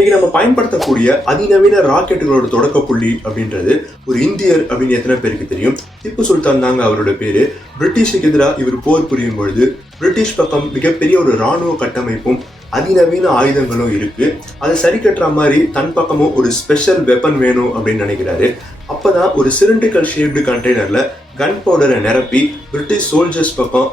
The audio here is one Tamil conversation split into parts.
இன்னைக்கு நம்ம பயன்படுத்தக்கூடிய அதிநவீன ராக்கெட்டுகளோட தொடக்க புள்ளி அப்படின்றது ஒரு இந்தியர் அப்படின்னு எத்தனை பேருக்கு தெரியும்? திப்பு சுல்தான் தாங்க அவரோட பேரு. பிரிட்டிஷுக்கு எதிராக இவர் போர் புரியும் பொழுது பிரிட்டிஷ் பக்கம் மிகப்பெரிய ஒரு ராணுவ கட்டமைப்பும் அதிநவீன ஆயுதங்களும் இருக்கு. அதை சரி கட்டுற மாதிரி தன் பக்கமும் ஒரு ஸ்பெஷல் வெப்பன் வேணும் அப்படின்னு நினைக்கிறாரு. அப்பதான் ஒரு சிலிண்டிக்கல் ஷேப்டு கண்டெய்னர்ல கன் பவுடரை நிரப்பி பிரிட்டிஷ் சோல்ஜர்ஸ் பக்கம்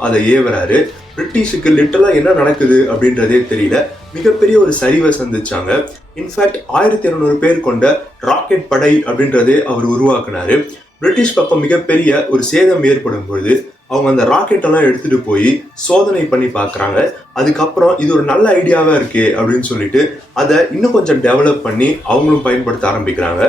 அதை ஏவுறாரு. பிரிட்டிஷுக்கு லிட்டலா என்ன நடக்குது அப்படின்றதே தெரியல. மிகப்பெரிய ஒரு சரிவை சந்திச்சாங்க. இன்ஃபேக்ட் ஆயிரத்தி இருநூறு பேர் கொண்ட ராக்கெட் படை அப்படின்றதே அவர் உருவாக்குனாரு. பிரிட்டிஷ் பக்கம் மிகப்பெரிய ஒரு சேதம் ஏற்படும் பொழுது அவங்க அந்த ராக்கெட் எல்லாம் எடுத்துட்டு போய் சோதனை பண்ணி பார்க்குறாங்க அதுக்கப்புறம் இது ஒரு நல்ல ஐடியாவா இருக்கு அப்படின்னு சொல்லிட்டு அதை இன்னும் கொஞ்சம் டெவலப் பண்ணி அவங்களும் பயன்படுத்த ஆரம்பிக்கிறாங்க.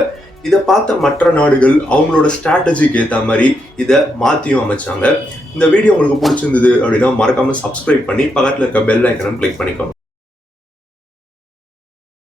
இதை பார்த்த மற்ற நாடுகள் அவங்களோட ஸ்ட்ராட்டஜிக்கு ஏற்ற மாதிரி இதை மாற்றியும் அமைச்சாங்க. இந்த வீடியோ உங்களுக்கு பிடிச்சிருந்தது அப்படின்னா மறக்காம சப்ஸ்கிரைப் பண்ணி பக்கத்தில் இருக்க பெல் ஐக்கனும் கிளிக் பண்ணிக்கோங்க.